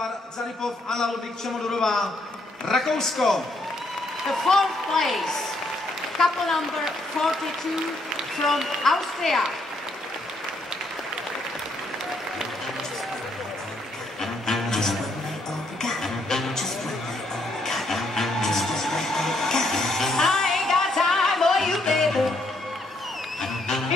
Zafar Zaripov, Anna Ludvík Čemodurová, Rakousko. The fourth place, couple number 42 from Austria.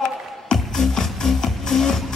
Thank you.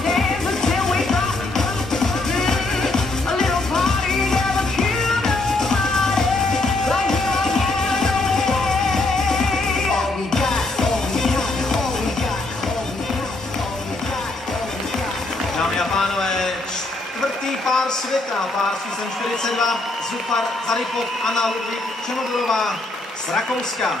světa, pár číslem 42, Zupar Zaripov, Anna Ludvík Černobylová z Rakouska.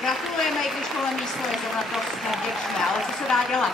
Gratulujeme, i když tohle místo je zrovna dost nevděčné, ale co se dá dělat?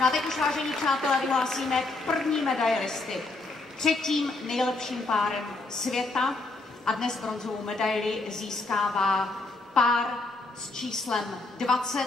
No a teď už, vážení přátelé, vyhlásíme první medailisty. Třetím nejlepším párem světa a dnes bronzovou medaili získává pár s číslem 20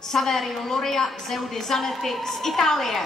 Saverio Loria Zeudi Zanetti z Itálie.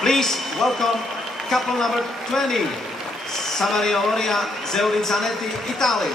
Please welcome couple number 20, Savarioria Zeurizanetti, Italy.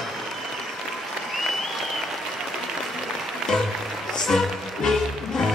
Stop, stop,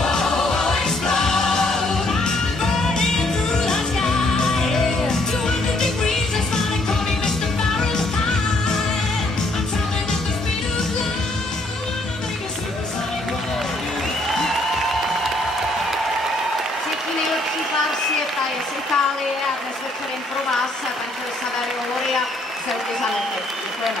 Další pár si je z Itálie a dnes večer jen pro vás tančil Saverio Loria Sergio Zanetti. Děkujeme.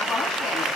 A pohočujeme.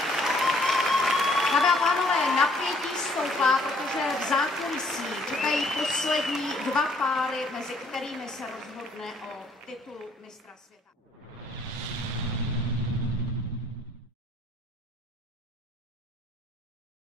Dámy a pánové, napětí stoupá, protože v zákulisí čekají poslední dva páry, mezi kterými se rozhodne o titulu mistra světa.